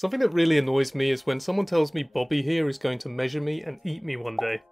Something that really annoys me is when someone tells me Bobby here is going to measure me and eat me one day.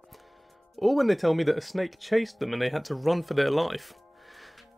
Or when they tell me that a snake chased them and they had to run for their life.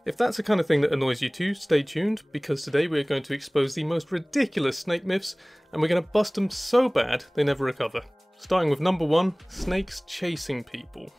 If that's the kind of thing that annoys you too, stay tuned, because today we're going to expose the most ridiculous snake myths, and we're going to bust them so bad they never recover. Starting with number one, snakes chasing people.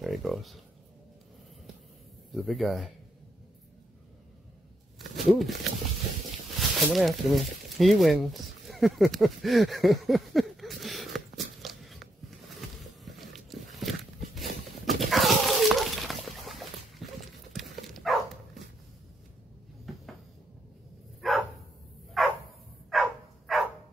There he goes. He's a big guy. Ooh, coming after me. He wins.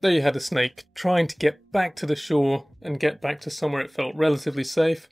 There you had a snake trying to get back to the shore and get back to somewhere it felt relatively safe.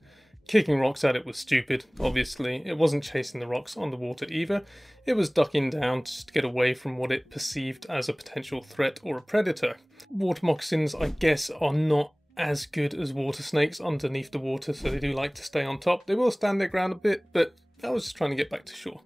Kicking rocks at it was stupid, obviously. It wasn't chasing the rocks on the water either. It was ducking down to get away from what it perceived as a potential threat or a predator. Water moccasins, I guess, are not as good as water snakes underneath the water, so they do like to stay on top. They will stand their ground a bit, but I was just trying to get back to shore.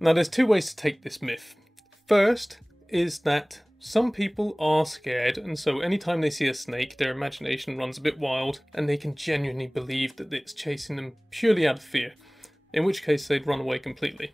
Now, there's two ways to take this myth. First is that some people are scared, and so anytime they see a snake, their imagination runs a bit wild, and they can genuinely believe that it's chasing them purely out of fear, in which case they'd run away completely.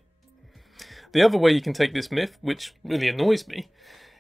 The other way you can take this myth, which really annoys me,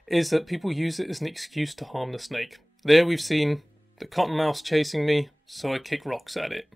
is that people use it as an excuse to harm the snake. There we've seen the cottonmouth chasing me, so I kick rocks at it.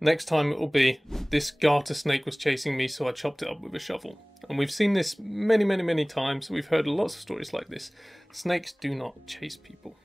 Next time it will be, this garter snake was chasing me, so I chopped it up with a shovel. And we've seen this many, many, many times. We've heard lots of stories like this. Snakes do not chase people.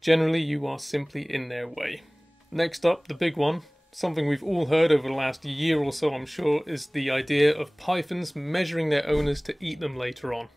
Generally, you are simply in their way. Next up, the big one. Something we've all heard over the last year or so, I'm sure, is the idea of pythons measuring their owners to eat them later on.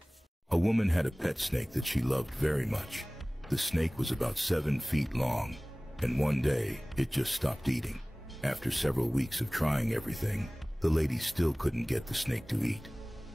A woman had a pet snake that she loved very much. The snake was about seven feet long, and one day it just stopped eating. After several weeks of trying everything, the lady still couldn't get the snake to eat.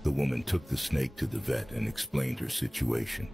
The woman took the snake to the vet and explained her situation.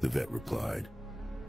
The vet replied,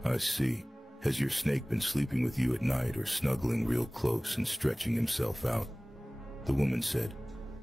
I see. Has your snake been sleeping with you at night or snuggling real close and stretching himself out? The woman said,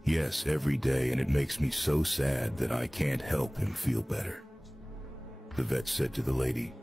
Yes, every day, and it makes me so sad that I can't help him feel better. The vet said to the lady,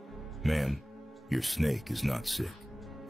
Ma'am, your snake is not sick.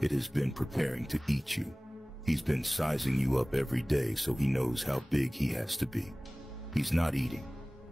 It has been preparing to eat you. He's been sizing you up every day so he knows how big he has to be. He's not eating,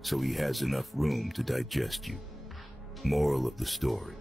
so he has enough room to digest you. Moral of the story.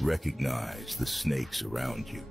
Recognize the snakes around you.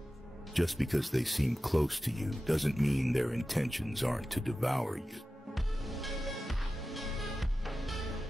Just because they seem close to you doesn't mean their intentions aren't to devour you.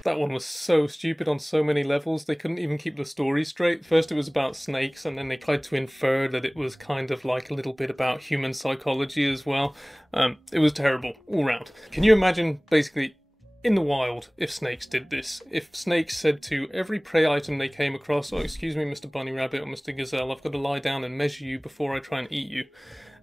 That one was so stupid on so many levels, they couldn't even keep the story straight. First it was about snakes, and then they tried to infer that it was kind of like a little bit about human psychology as well. Um, it was terrible, all round. Can you imagine basically in the wild if snakes did this. If snakes said to every prey item they came across, oh, excuse me, Mr. Bunny Rabbit or Mr. Gazelle, I've got to lie down and measure you before I try and eat you.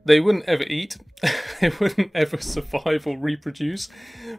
They wouldn't ever eat, they wouldn't ever survive or reproduce.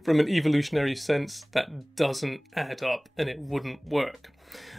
From an evolutionary sense, that doesn't add up and it wouldn't work.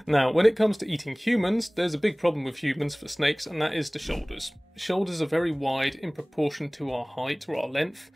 Now, when it comes to eating humans, there's a big problem with humans for snakes, and that is the shoulders. Shoulders are very wide in proportion to our height or our length,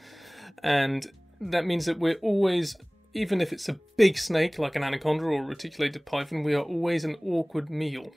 and that means that we're always even if it's a big snake like an anaconda or a reticulated python, we are always an awkward meal.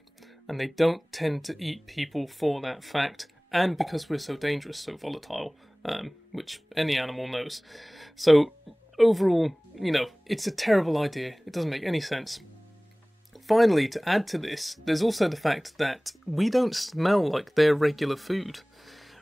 And they don't tend to eat people for that fact, and because we're so dangerous, so volatile, um, which any animal knows. So, overall, you know, it's a terrible idea. It doesn't make any sense. Finally, to add to this, there's also the fact that we don't smell like their regular food.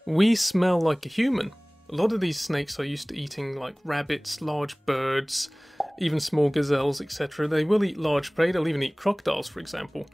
We smell like a human, a lot of these snakes are used to eating like rabbits, large birds, even small gazelles, etc. They will eat large prey, they'll even eat crocodiles, for example.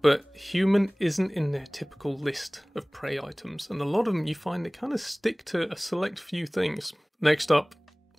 But human isn't in their typical list of prey items, and a lot of them you find they kind of stick to a select few things. Next up,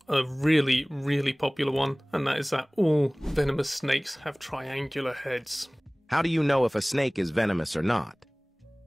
a really, really popular one, and that is that all venomous snakes have triangular heads. How do you know if a snake is venomous or not?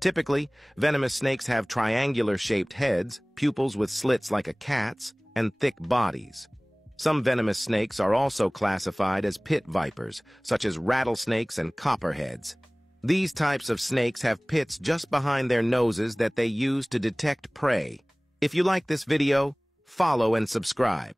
Typically, venomous snakes have triangular-shaped heads, pupils with slits like a cat's, and thick bodies. Some venomous snakes are also classified as pit vipers, such as rattlesnakes and copperheads. These types of snakes have pits just behind their noses that they use to detect prey. If you like this video, follow, and subscribe.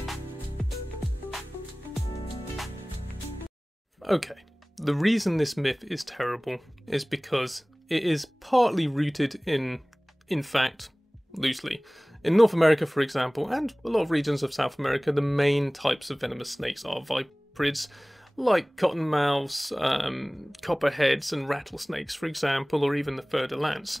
Okay, the reason this myth is terrible is because it is partly rooted in, in fact, loosely. In North America, for example, and a lot of regions of South America, the main types of venomous snakes are viperids, like cottonmouths, um, copperheads, and rattlesnakes, for example, or even the de lance.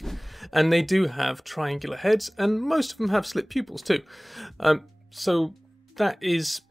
And they do have triangular heads, and most of them have slit pupils too. Um, so that is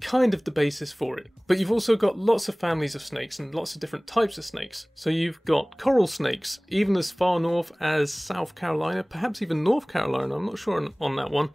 kind of the basis for it. But you've also got lots of families of snakes and lots of different types of snakes. So you've got coral snakes, even as far north as South Carolina, perhaps even North Carolina, I'm not sure on, on that one.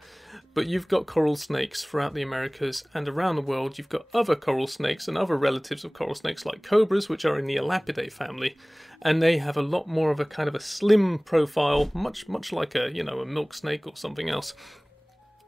But you've got coral snakes throughout the Americas and around the world. You've got other coral snakes and other relatives of coral snakes like cobras, which are in the Elapidae family. And they have a lot more of a kind of a slim profile, much much like a, you know, a milk snake or something else.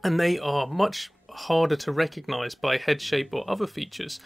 And they are much harder to recognize by head shape or other features.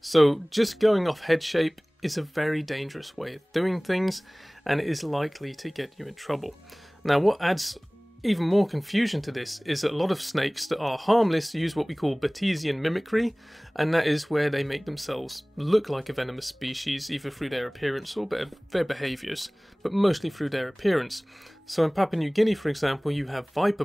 So just going off head shape is a very dangerous way of doing things and is likely to get you in trouble. Now what adds even more confusion to this is that a lot of snakes that are harmless use what we call Batesian mimicry, and that is where they make themselves look like a venomous species either through their appearance or their behaviours, but mostly through their appearance. So in Papua New Guinea, for example, you have viper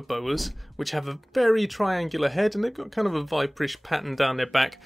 boas, which have a very triangular head and they've got kind of a viperish pattern down their back,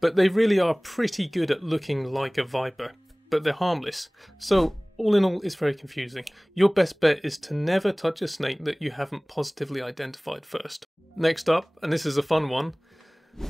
but they really are pretty good at looking like a viper, but they're harmless. So all in all, it's very confusing. Your best bet is to never touch a snake that you haven't positively identified first. Next up, and this is a fun one,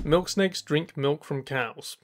milk snakes drink milk from cows.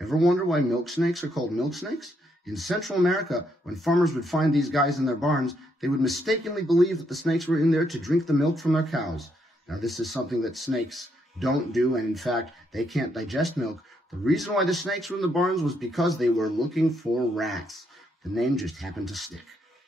Ever wonder why milk snakes are called milk snakes? In Central America, when farmers would find these guys in their barns, they would mistakenly believe that the snakes were in there to drink the milk from their cows. Now, this is something that snakes don't do, and in fact, they can't digest milk. The reason why the snakes were in the barns was because they were looking for rats. The name just happened to stick.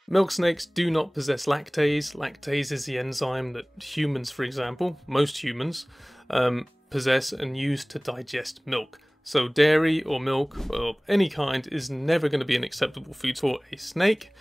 Milk snakes do not possess lactase. Lactase is the enzyme that humans, for example, most humans, um, possess and use to digest milk. So dairy or milk of any kind is never going to be an acceptable food for a snake,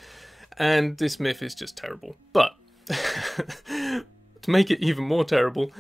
and this myth is just terrible. But to make it even more terrible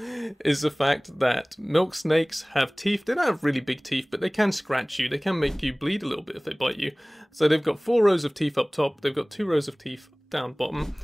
is the fact that milk snakes have teeth. They don't have really big teeth, but they can scratch you. They can make you bleed a little bit if they bite you. So they've got four rows of teeth up top. They've got two rows of teeth down bottom.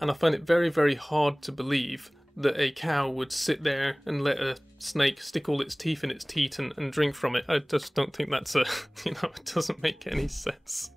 And I find it very, very hard to believe that a cow would sit there and let a snake stick all its teeth in its teat and, and drink from it. I just don't think that's a, you know, it doesn't make any sense.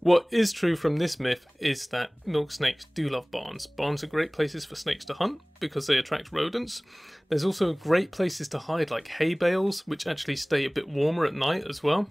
what is true from this myth is that milk snakes do love barns. Barns are great places for snakes to hunt because they attract rodents. There's also great places to hide like hay bales, which actually stay a bit warmer at night as well.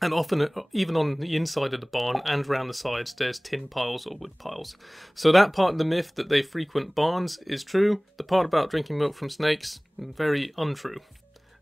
And often, uh, even on the inside of the barn and around the sides, there's tin piles or wood piles. So that part of the myth that they frequent barns is true. The part about drinking milk from snakes, very untrue.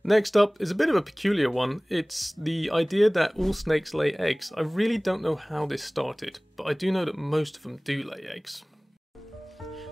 Next up is a bit of a peculiar one. It's the idea that all snakes lay eggs. I really don't know how this started, but I do know that most of them do lay eggs.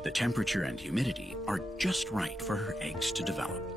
The temperature and humidity are just right for her eggs to develop.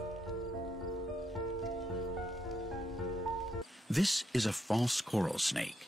This is a false coral snake,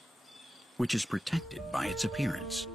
which is protected by its appearance.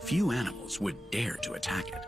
Few animals would dare to attack it.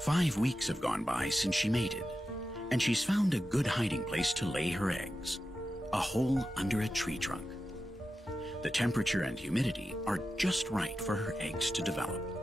Five weeks have gone by since she mated, and she's found a good hiding place to lay her eggs, a hole under a tree trunk. The temperature and humidity are just right for her eggs to develop.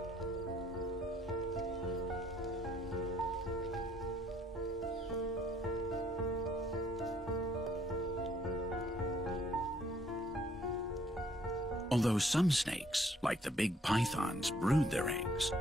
Although some snakes, like the big pythons, brood their eggs,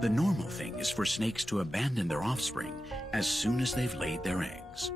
the normal thing is for snakes to abandon their offspring as soon as they've laid their eggs.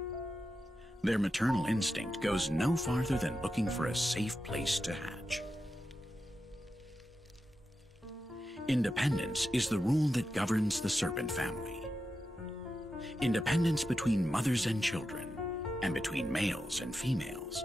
Their maternal instinct goes no farther than looking for a safe place to hatch. Independence is the rule that governs the serpent family. Independence between mothers and children, and between males and females.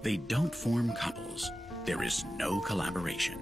They don't form couples, there is no collaboration.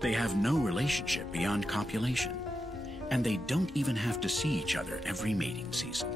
They have no relationship beyond copulation. And they don't even have to see each other every mating season.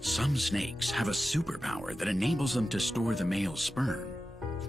Some snakes have a superpower that enables them to store the male's sperm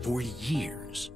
for years,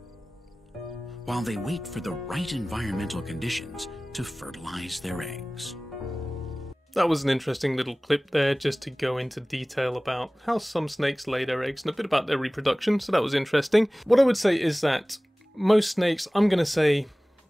while they wait for the right environmental conditions to fertilize their eggs. That was an interesting little clip there just to go into detail about how some snakes lay their eggs and a bit about their reproduction, so that was interesting. What I would say is that most snakes, I'm going to say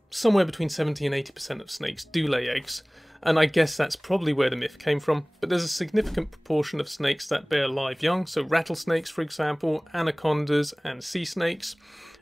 somewhere between 70 and 80% of snakes do lay eggs, and I guess that's probably where the myth came from, but there's a significant proportion of snakes that bear live young, so rattlesnakes for example, anacondas and sea snakes,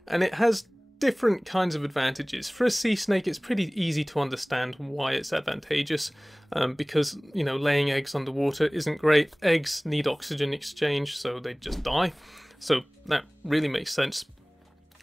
and it has different kinds of advantages. For a sea snake, it's pretty easy to understand why it's advantageous, um, because you know laying eggs underwater isn't great. Eggs need oxygen exchange, so they just die. So that really makes sense.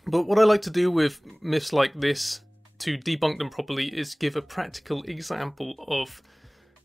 But what I like to do with myths like this to debunk them properly is give a practical example of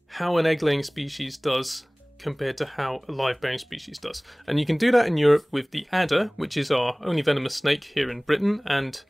how an egg-laying species does compared to how a live-bearing species does. And you can do that in Europe with the adder, which is our only venomous snake here in Britain, and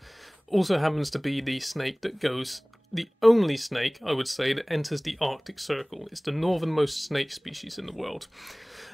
also happens to be the snake that goes the only snake, I would say, that enters the Arctic Circle. It's the northernmost snake species in the world.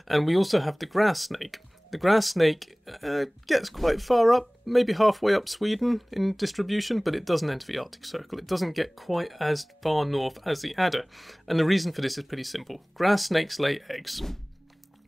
And we also have the grass snake. The grass snake uh, gets quite far up, maybe halfway up Sweden in distribution, but it doesn't enter the Arctic Circle. It doesn't get quite as far north as the adder. And the reason for this is pretty simple. Grass snakes lay eggs.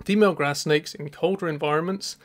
Female grass snakes in colder environments,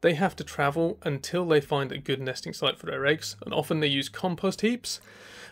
they have to travel until they find a good nesting site for their eggs, and often they use compost heaps,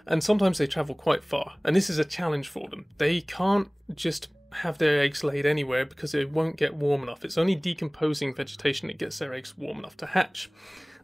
and sometimes they travel quite far. And this is a challenge for them. They can't just have their eggs laid anywhere because it won't get warm enough. It's only decomposing vegetation that gets their eggs warm enough to hatch.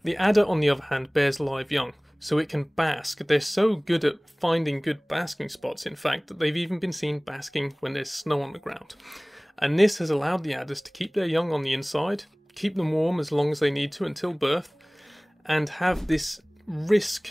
The adder, on the other hand, bears live young, so it can bask. They're so good at finding good basking spots, in fact, that they've even been seen basking when there's snow on the ground. And this has allowed the adders to keep their young on the inside, keep them warm as long as they need to until birth, and have this risk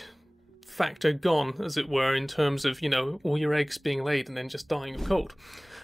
factor gone, as it were, in terms of, you know, all your eggs being laid and then just dying of cold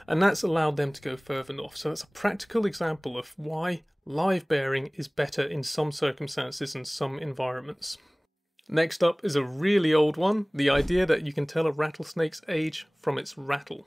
and that's allowed them to go further north. So that's a practical example of why live bearing is better in some circumstances and some environments. Next up is a really old one, the idea that you can tell a rattlesnake's age from its rattle.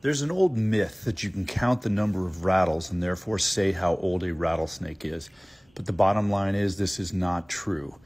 There's an old myth that you can count the number of rattles and therefore say how old a rattlesnake is. But the bottom line is this is not true.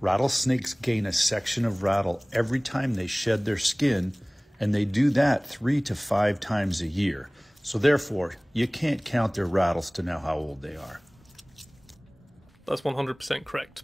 Rattlesnakes gain a section of rattle every time they shed their skin and they do that three to five times a year. So therefore, you can't count their rattles to know how old they are. That's 100% correct.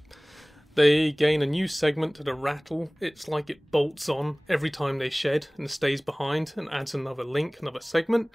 They gain a new segment to the rattle. It's like it bolts on every time they shed and stays behind and adds another link, another segment.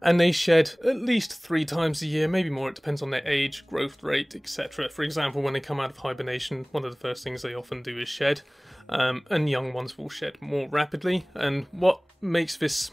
And they shed at least three times a year, maybe more, it depends on their age, growth rate, etc. For example, when they come out of hibernation, one of the first things they often do is shed um, and young ones will shed more rapidly. And what makes this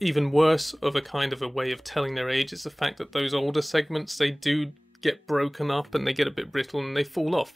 even worse of a kind of a way of telling their age is the fact that those older segments they do get broken up and they get a bit brittle and they fall off.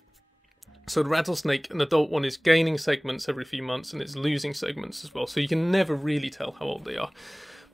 So the rattlesnake, an adult one, is gaining segments every few months and it's losing segments as well. So you can never really tell how old they are.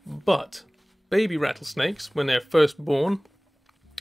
But baby rattlesnakes, when they're first born,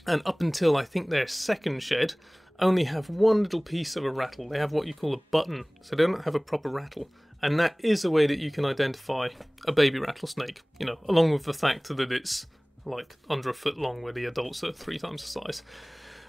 and up until I think their second shed, only have one little piece of a rattle. They have what you call a button, so they don't have a proper rattle. And that is a way that you can identify a baby rattlesnake, you know, along with the fact that it's like under a foot long where the adults are three times the size.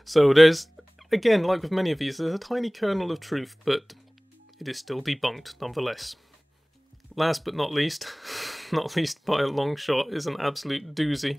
So there's, again, like with many of these, there's a tiny kernel of truth, but it is still debunked nonetheless. Last but not least, not least by a long shot, is an absolute doozy.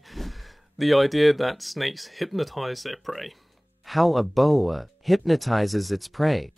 The idea that snakes hypnotize their prey how a boa hypnotizes its prey.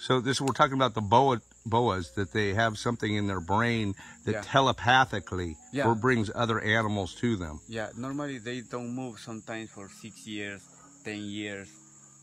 So this we're talking about the boa boas that they have something in their brain that yeah. telepathically yeah. brings other animals to them. Yeah, normally they don't move sometimes for six years, ten years.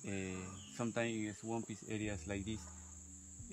Uh, sometimes in swampy areas like this,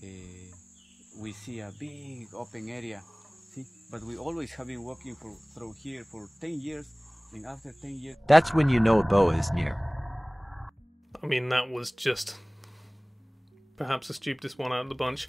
uh, we see a big open area. See, but we always have been walking for, through here for ten years, and after ten years. That's when you know a boa is near. I mean, that was just perhaps the stupidest one out of the bunch.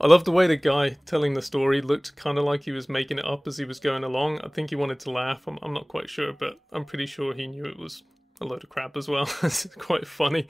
I love the way the guy telling the story looked kind of like he was making it up as he was going along. I think he wanted to laugh. I'm, I'm not quite sure, but I'm pretty sure he knew it was a load of crap as well. it's quite funny.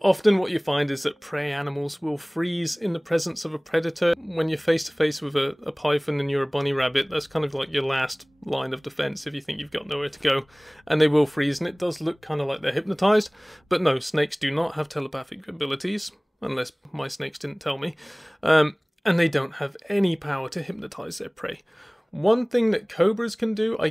Often what you find is that prey animals will freeze in the presence of a predator. When you're face to face with a, a, python and you're a bunny rabbit, that's kind of like your last line of defense if you think you've got nowhere to go. And they will freeze, and it does look kind of like they're hypnotized. But no, snakes do not have telepathic abilities, unless my snakes didn't tell me. Um, and they don't have any power to hypnotize their prey. One thing that cobras can do, I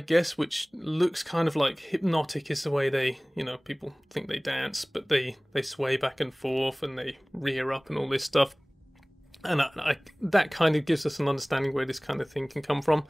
guess, which looks kind of like hypnotic, is the way they, you know, people think they dance, but they, they sway back and forth and they rear up and all this stuff. And I, I, that kind of gives us an understanding where this kind of thing can come from.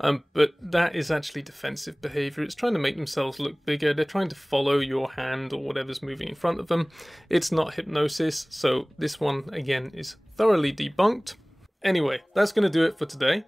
Um, but that is actually defensive behavior. It's trying to make themselves look bigger. They're trying to follow your hand or whatever's moving in front of them. It's not hypnosis. So this one, again, is thoroughly debunked. Anyway, that's going to do it for today.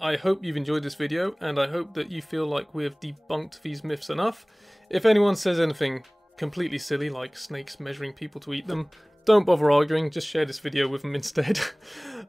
I hope you've enjoyed this video, and I hope that you feel like we have debunked these myths enough. If anyone says anything completely silly, like snakes measuring people to eat them, don't bother arguing, just share this video with them instead.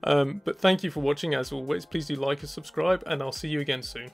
um, but thank you for watching as always, please do like and subscribe, and I'll see you again soon.